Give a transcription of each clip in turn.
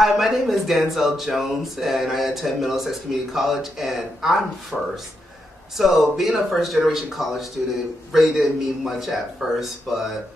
Hi, my name is Danzel Jones, and I attend Middlesex Community College, and I'm first. So, being a first generation college student really didn't mean much at first, but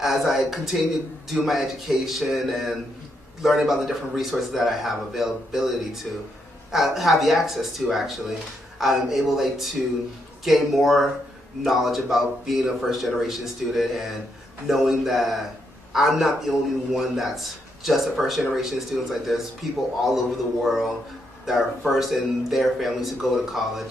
as I continue to do my education and learning about the different resources that I have availability to, uh, have the access to actually, I'm able like to gain more knowledge about being a first generation student and knowing that I'm not the only one that's just a first generation students. Like there's people all over the world that are first in their families to go to college.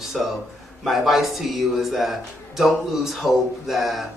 So my advice to you is that don't lose hope that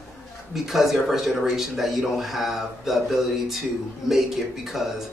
because you're first generation that you don't have the ability to make it because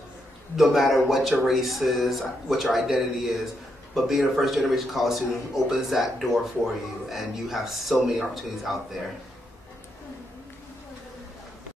no matter what your race is, what your identity is, but being a first generation college student opens that door for you and you have so many opportunities out there.